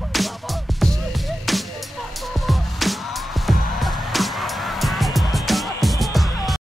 Bye.